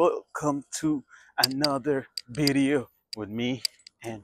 welcome to another video with me and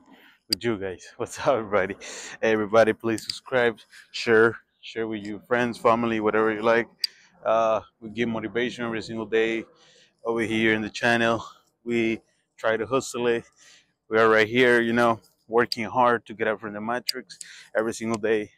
with you guys. What's up, everybody? Everybody, please subscribe, share, share with your friends, family, whatever you like. Uh, we give motivation every single day over here in the channel. We try to hustle it. We are right here, you know, working hard to get up from the matrix. Every single day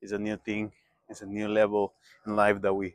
is a new thing, it's a new level in life that we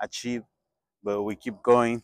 achieve, but we keep going.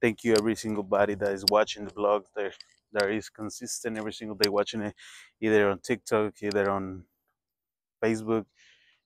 Thank you, every single body that is watching the vlog. There, that is consistent every single day watching it, either on TikTok, either on Facebook,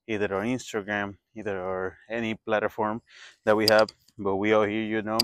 either on Instagram, either or any platform that we have. But we all here, you know.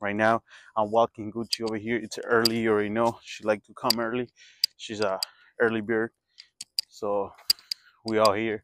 Right now, I'm walking Gucci over here. It's early, you already know. She like to come early. She's a early bird, so we all here.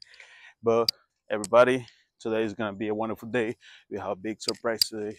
But everybody, today is gonna be a wonderful day. We have a big surprise today.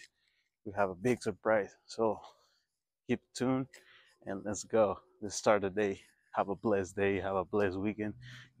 We have a big surprise. So keep tuned and let's go. Let's start the day. Have a blessed day. Have a blessed weekend.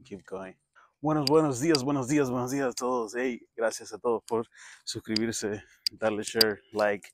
Keep going. Buenos, buenos días, buenos días, buenos días a todos. Hey, gracias a todos por suscribirse, darle share, like.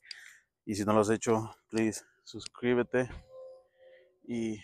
Y si no lo has hecho, please suscríbete y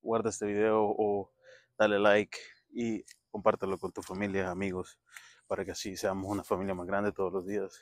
guarda este video o dale like y compártelo con tu familia, amigos, para que así seamos una familia más grande todos los días.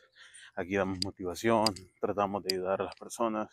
Aquí damos motivación, tratamos de ayudar a las personas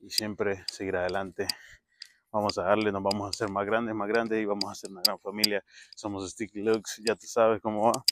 y siempre seguir adelante. Vamos a darle, nos vamos a hacer más grandes, más grandes y vamos a hacer una gran familia. Somos Sticky Looks, ya tú sabes cómo va.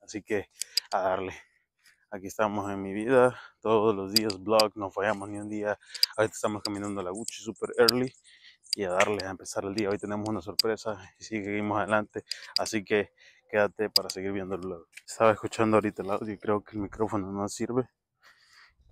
Así que a darle. Aquí estamos en mi vida, todos los días blog, no fallamos ni un día. Ahorita estamos caminando la Gucci super early y a darle a empezar el día. Hoy tenemos una sorpresa y seguimos adelante. Así que quédate para seguir viendo el vlog. Estaba escuchando ahorita el audio y creo que el micrófono no sirve.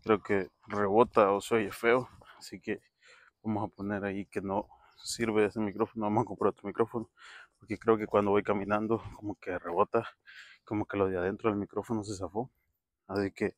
Creo que rebota o se oye feo. Así que vamos a poner ahí que no sirve ese micrófono. Vamos a comprar otro micrófono. Porque creo que cuando voy caminando como que rebota. Como que lo de adentro del micrófono se zafó. Así que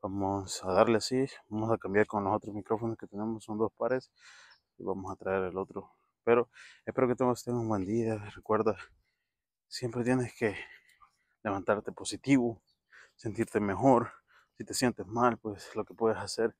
vamos a darle así. Vamos a cambiar con los otros micrófonos que tenemos. Son dos pares. Y vamos a traer el otro. Pero espero que todos tengan un buen día. Recuerda, siempre tienes que levantarte positivo. Sentirte mejor. Si te sientes mal, pues lo que puedes hacer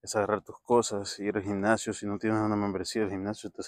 es agarrar tus cosas, ir al gimnasio. Si no tienes una membresía del gimnasio, te,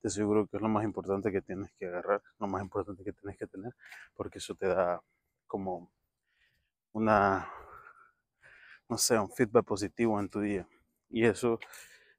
te aseguro que es lo más importante que tienes que agarrar, lo más importante que tienes que tener, porque eso te da como una, no sé, un feedback positivo en tu día. Y eso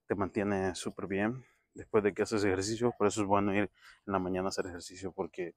te mantiene súper bien después de que haces ejercicio. Por eso es bueno ir en la mañana a hacer ejercicio, porque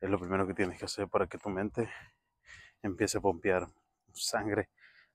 es lo primero que tienes que hacer para que tu mente empiece a pompear sangre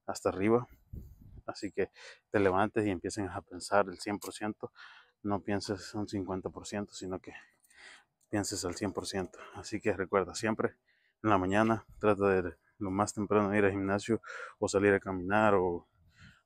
hasta arriba. Así que te levantes y empieces a pensar el 100%. No pienses un 50%, sino que pienses al 100%. Así que recuerda siempre en la mañana, trata de lo más temprano ir al gimnasio o salir a caminar o,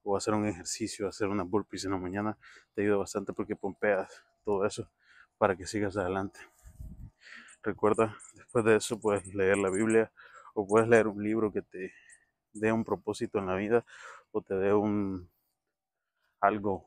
o hacer un ejercicio, hacer una burpees en la mañana. Te ayuda bastante porque pompeas todo eso para que sigas adelante. Recuerda, después de eso puedes leer la Biblia o puedes leer un libro que te dé un propósito en la vida o te dé un algo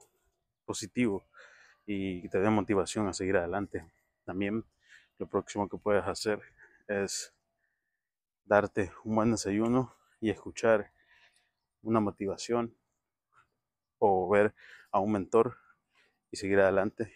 positivo y te dé motivación a seguir adelante. También lo próximo que puedes hacer es darte un buen desayuno y escuchar una motivación o ver a un mentor y seguir adelante.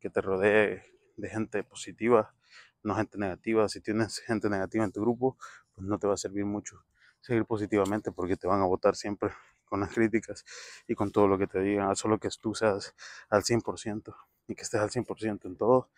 Que te rodee de gente positiva, no gente negativa. Si tienes gente negativa en tu grupo, pues no te va a servir mucho seguir positivamente porque te van a votar siempre con las críticas y con todo lo que te digan. Solo que tú seas al 100% y que estés al 100% en todo,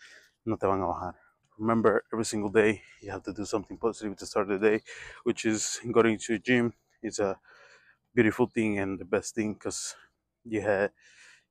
no te van a bajar. Remember, every single day you have to do something positive to start the day, which is going to the gym. It's a beautiful thing and the best thing because you have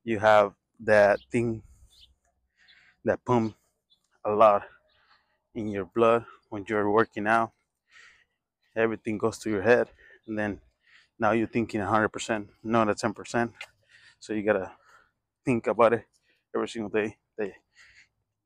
you have that thing that pump a lot in your blood when you're working out. Everything goes to your head and then now you're thinking 100% not at 10% so you gotta think about it every single day that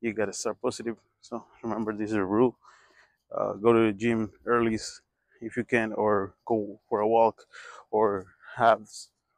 you gotta start positive. So remember this is a rule. Uh, go to the gym early if you can or go for a walk or have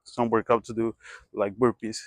some workout to do like burpees.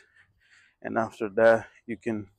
And after that you can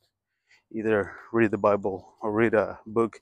either read the bible or read a book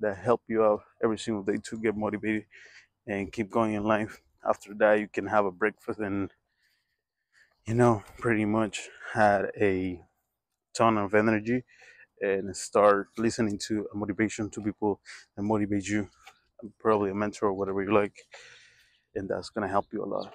that help you out every single day to get motivated and keep going in life. After that, you can have a breakfast and you know, pretty much had a ton of energy and start listening to a motivation to people that motivate you, probably a mentor or whatever you like, and that's gonna help you a lot.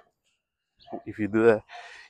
If you do that,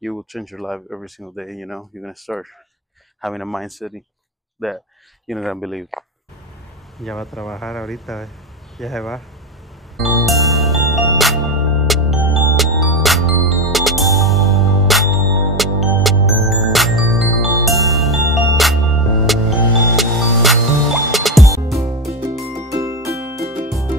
you will change your life every single day. You know, you're gonna start having a mindset that you're not gonna believe. Ya va a trabajar ahorita, ya se va.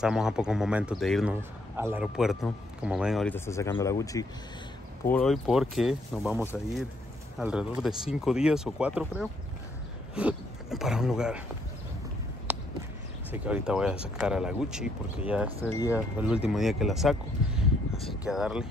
Estamos a pocos momentos de irnos al aeropuerto. Como ven, ahorita está sacando la Gucci por hoy porque nos vamos a ir alrededor de 5 días o 4 creo para un lugar. Así que ahorita voy a sacar a la Gucci porque ya este día es el último día que la saco. Así que a darle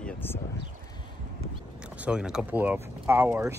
y ya te sabes. So in a couple of hours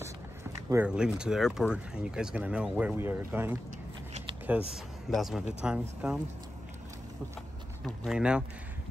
we're leaving to the airport and you guys gonna know where we are going because that's when the time comes. Right now,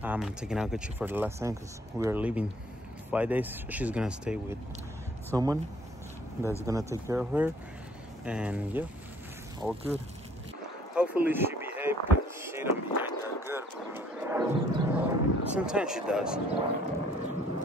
I'm taking out Gucci for the last time because we are leaving five days. She's gonna stay with someone that's gonna take care of her, and yeah, all good. Hopefully, she behaves. but She don't behave that good. Sometimes she does.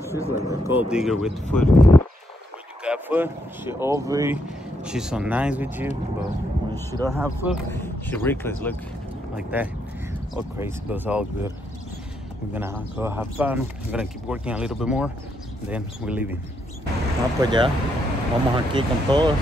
She's like a gold digger with food. When you got food, she over. She's so nice with you, but when she don't have food, she reckless. Look like that all crazy, but it's all good. We're gonna go have fun. We're gonna keep working a little bit more, then we're leaving. Ah, pues ya, vamos aquí con todos.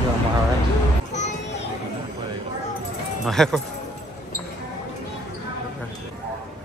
Y vamos a ver.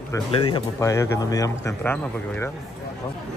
Pues le dije a papá yo que no me íbamos temprano porque mira.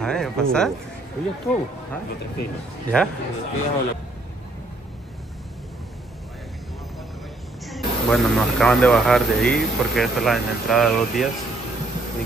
A ver, pasar. Oye, tú. Yo te fijo. ¿Ya? Bueno, nos acaban de bajar de ahí porque esta es la entrada de dos días. Y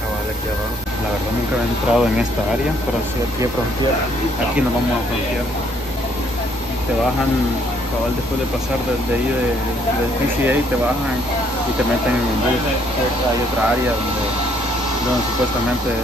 cabal aquí abajo. La verdad nunca he entrado en esta área, pero sí aquí a frontera. Aquí nos vamos a frontear. Te bajan, cabal después de pasar desde ahí de, del PCA, te bajan y te meten en un bus. Hay otra área donde, donde supuestamente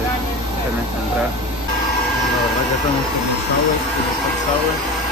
tenés que entrar. La verdad que estamos con el sour, con el sour.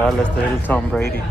Literal, este es el Tom Brady. Ahí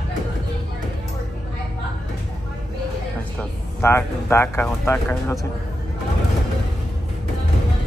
está Ta- Daca o Taca, no sé.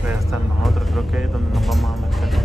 Ahí están nosotros, creo que es donde nos vamos a meter.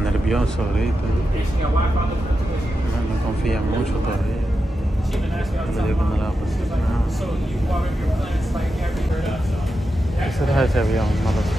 Nervioso ahorita. Confía mucho todavía. No le digo que no le va a pasar nada. ese avión, no lo sé.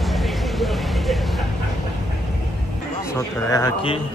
So, te dejas aquí.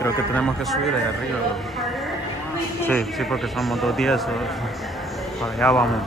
Creo que tenemos que subir allá arriba. Sí, sí, porque somos dos días. so, para allá vamos.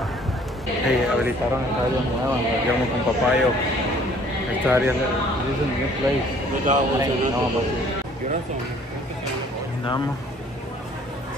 Hey, habilitaron esta área nueva, llevamos con papá y yo. Esta área es a new place. No, Andamos.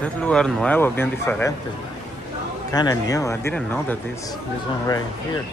Es lugar nuevo, bien diferente. Kind of new. I didn't know that this this one right here.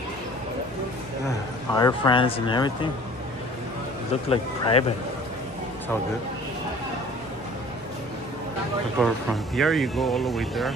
Yeah, our friends and everything. Look like private. It's all good. But from here you go all the way there.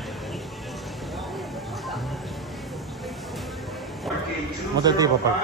¿Cómo te digo, papá?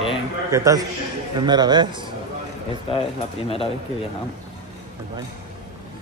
Bien, ¿Qué tal? ¿Primera vez? esta es la primera vez que viajamos Bye.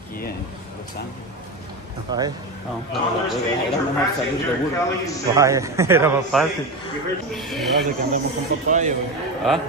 aquí en Los Ángeles. Las Vegas. Era mejor salir de Burbank. Vaya, era más fácil. Gracias que andamos con papá y ¿Ah?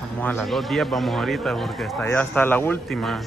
Vamos a las 2.10, vamos ahorita porque hasta allá está la última.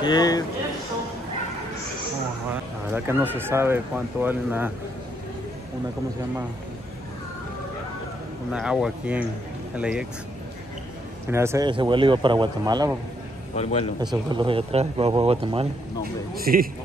Sí. La verdad que no se sabe cuánto vale una, una ¿cómo se llama? Una agua aquí en LAX. Mira, ese, ese vuelo iba para Guatemala, papá. ¿Cuál vuelo? ese vuelo de atrás va para Guatemala. No, hombre. Sí.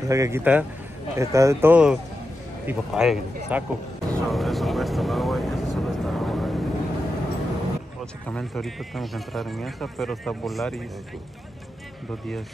O sea que aquí está, está de todo. Y papá, el saco. eso cuesta la agua y eso solo está ahora. Básicamente ahorita tengo que entrar en esa, pero está Volaris. Dos días.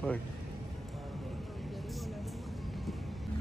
Pues.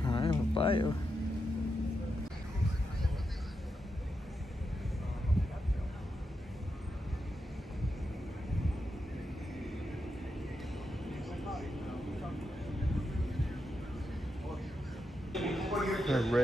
Ay, papaya. We're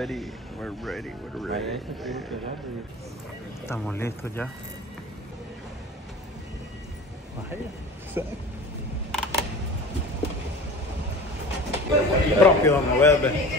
ready, we're ready, we're ready. Estamos listos ya. Vaya. Proprio da mueve.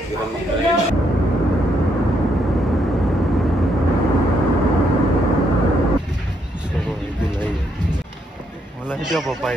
Hola, yo papá.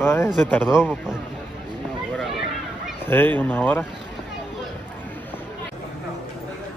Ay, se tardó, papá. Sí, una hora.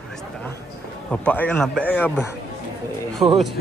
Ahí está. Papá, en Las Vegas. Pucha.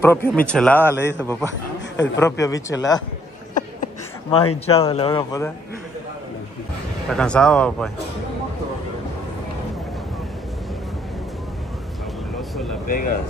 Propia michelada, le dice papá. El propio michelada. Más hinchado le voy a poner. ¿Está cansado, papá? Fabuloso Las Vegas.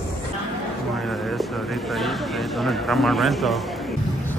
Mira eso ahorita ahí, ahí donde entramos al rental.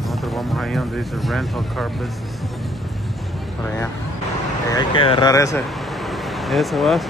Nosotros vamos ahí donde dice rental car business. Por allá. Ahí hay que agarrar ese. Eso vas.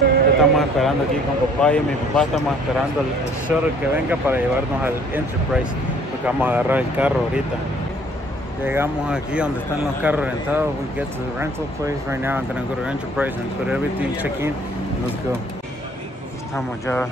Estamos esperando aquí con papá y mi papá estamos esperando el, shuttle que venga para llevarnos al Enterprise. Porque vamos a agarrar el carro ahorita. Llegamos aquí donde están los carros rentados. We get to the rental place. Right now I'm gonna go to Enterprise and put everything, check in. Let's go. Estamos ya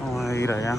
Vamos a ir allá.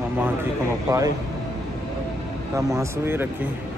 Vamos aquí con pais. Vamos a subir aquí.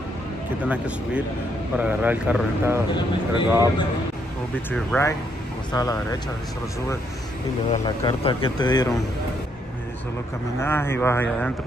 Aquí tenés que subir para agarrar el carro rentado. Go be right. O está a la derecha. Ahí solo sube y le das la carta que te dieron. Y solo caminas y vas allá adentro.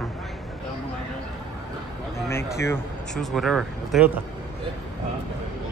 They make you choose whatever. El Toyota.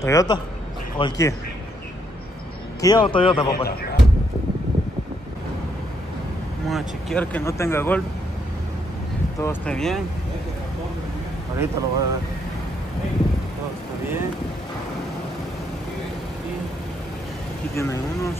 Toyota o el Kia. Kia o Toyota, papá. Vamos a chequear que no tenga gol. Todo esté bien. Ahorita lo voy a ver. Está bien. Aquí tienen unos.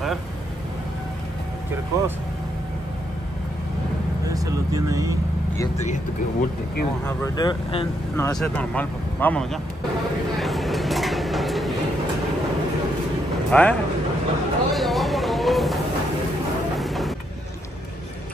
A ver. Cualquier cosa. Ese lo tiene ahí. ¿Y este, y este que bulto aquí? Vamos a ver there. And- no, ese es normal. pues. Vámonos ya. ¿Ah?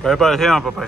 ¿Qué le papá?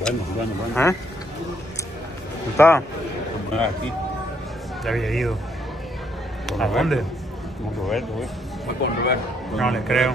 Bueno, bueno, bueno. ¿Eh? ¿Está? temporada aquí. ¿Ya había ido? Con ¿A Roberto. dónde? Con Roberto, güey. Fue con Roberto. Con no, le creo.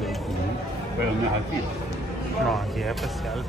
Pero no es aquí. No, aquí es especial.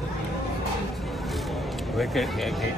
A ver, que, que, que.